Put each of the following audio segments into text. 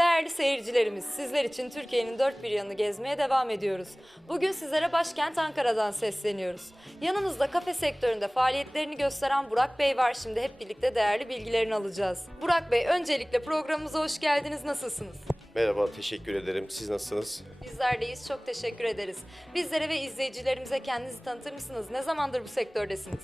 Değerli seyircilerimiz, sizler için Türkiye'nin dört bir yanını gezmeye devam ediyoruz. Bugün sizlere başkent Ankara'dan sesleniyoruz. Yanımızda kafe sektöründe faaliyetlerini gösteren Burak Bey var. Şimdi hep birlikte değerli bilgilerini alacağız. Burak Bey, öncelikle programımıza hoş geldiniz. Nasılsınız? Merhaba, teşekkür ederim. Siz nasılsınız? Bizler deyiz, çok teşekkür ederiz. Bizlere ve izleyicilerimize kendinizi tanıtır mısınız? Ne zamandır bu sektördesiniz?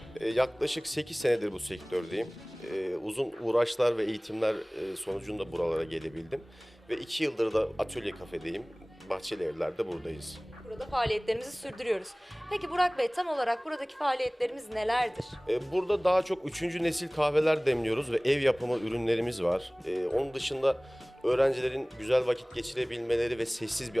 Ee, yaklaşık 8 senedir bu sektördeyim. Ee, uzun uğraşlar ve eğitimler e, sonucunda buralara gelebildim. Ve 2 yıldır da atölye kafedeyim. Bahçeli Evler'de buradayız. Burada faaliyetlerimizi sürdürüyoruz. Peki Burak Bey, tam olarak buradaki faaliyetlerimiz nelerdir? Ee, burada daha çok 3. nesil kahveler demliyoruz ve ev yapımı ürünlerimiz var. Ee, onun dışında öğrencilerin güzel vakit geçirebilmeleri ve sessiz bir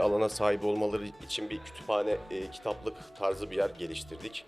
alana sahip olmaları için bir kütüphane, e, kitaplık tarzı bir yer geliştirdik.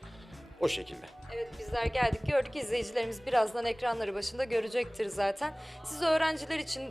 O şekilde. Evet bizler geldik gördük izleyicilerimiz birazdan ekranları başında görecektir zaten. Siz öğrenciler için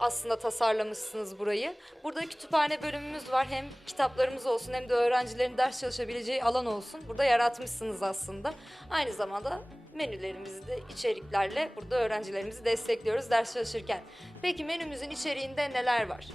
aslında tasarlamışsınız burayı. Burada kütüphane bölümümüz var. Hem kitaplarımız olsun hem de öğrencilerin ders çalışabileceği alan olsun. Burada yaratmışsınız aslında. Aynı zamanda menülerimizi de içeriklerle burada öğrencilerimizi destekliyoruz ders çalışırken. Peki menümüzün içeriğinde neler var?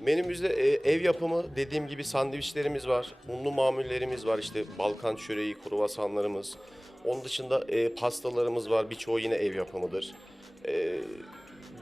Menümüzde e, ev yapımı dediğim gibi sandviçlerimiz var, unlu mamullerimiz var, işte Balkan çöreği, kruvasanlarımız. Onun dışında e, pastalarımız var, birçoğu yine ev yapımıdır. E,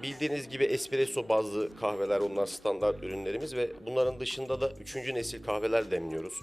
bildiğiniz gibi espresso bazlı kahveler, onlar standart ürünlerimiz ve bunların dışında da üçüncü nesil kahveler demliyoruz.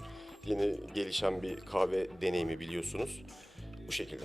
Yeni gelişen bir kahve deneyimi biliyorsunuz. Bu şekilde.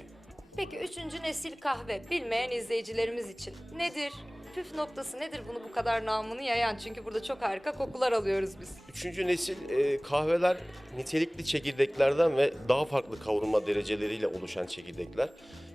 Peki üçüncü nesil kahve bilmeyen izleyicilerimiz için nedir? Püf noktası nedir bunu bu kadar namını yayan? Çünkü burada çok harika kokular alıyoruz biz. Üçüncü nesil e, kahveler nitelikli çekirdeklerden ve daha farklı kavrulma dereceleriyle oluşan çekirdekler.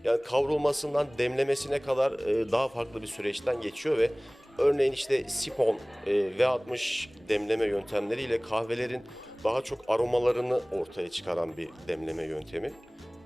Yani kavrulmasından demlemesine kadar e, daha farklı bir süreçten geçiyor ve örneğin işte sipon e, V60 demleme yöntemleriyle kahvelerin daha çok aromalarını ortaya çıkaran bir demleme yöntemi.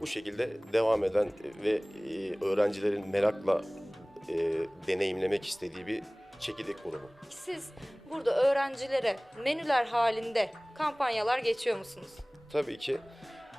Bu şekilde devam eden ve e, öğrencilerin merakla e, deneyimlemek istediği bir çekirdek grubu. Siz burada öğrencilere menüler halinde kampanyalar geçiyor musunuz? Tabii ki.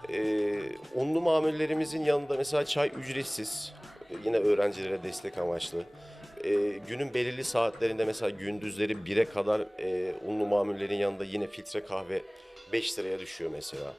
Ee, unlu mamullerimizin yanında mesela çay ücretsiz. Ee, Yine öğrencilere destek amaçlı. Ee, günün belirli saatlerinde mesela gündüzleri 1'e kadar e, unlu mamullerin yanında yine filtre kahve 5 liraya düşüyor mesela.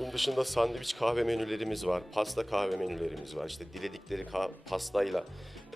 Bunun dışında sandviç kahve menülerimiz var, pasta kahve menülerimiz var. İşte diledikleri ka- pastayla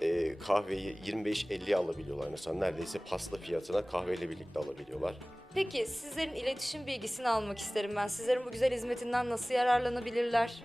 e, kahveyi 25-50 alabiliyorlar mesela. Neredeyse pasta fiyatına kahveyle birlikte alabiliyorlar. Peki sizlerin iletişim bilgisini almak isterim ben. Sizlerin bu güzel hizmetinden nasıl yararlanabilirler?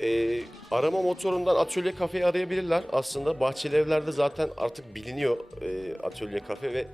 Ee, arama motorundan Atölye Kafe'yi arayabilirler. Aslında Bahçeli Evler'de zaten artık biliniyor e, Atölye Kafe ve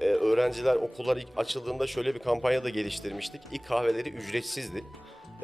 e, öğrenciler okullar ilk açıldığında şöyle bir kampanya da geliştirmiştik. İlk kahveleri ücretsizdi.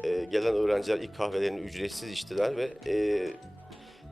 E, gelen öğrenciler ilk kahvelerini ücretsiz içtiler ve e,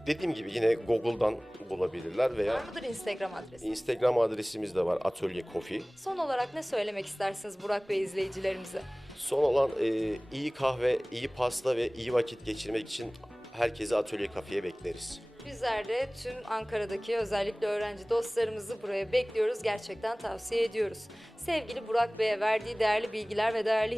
dediğim gibi yine Google'dan bulabilirler veya Var mıdır Instagram adresi? Instagram adresimiz de var Atölye Coffee. Son olarak ne söylemek istersiniz Burak Bey izleyicilerimize? Son olan e, iyi kahve, iyi pasta ve iyi vakit geçirmek için herkesi Atölye Kafe'ye bekleriz. Bizler de tüm Ankara'daki özellikle öğrenci dostlarımızı buraya bekliyoruz. Gerçekten tavsiye ediyoruz. Sevgili Burak Bey'e verdiği değerli bilgiler ve değerli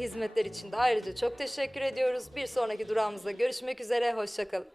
hizmetler için de ayrıca çok teşekkür ediyoruz. Bir sonraki durağımızda görüşmek üzere. Hoşçakalın.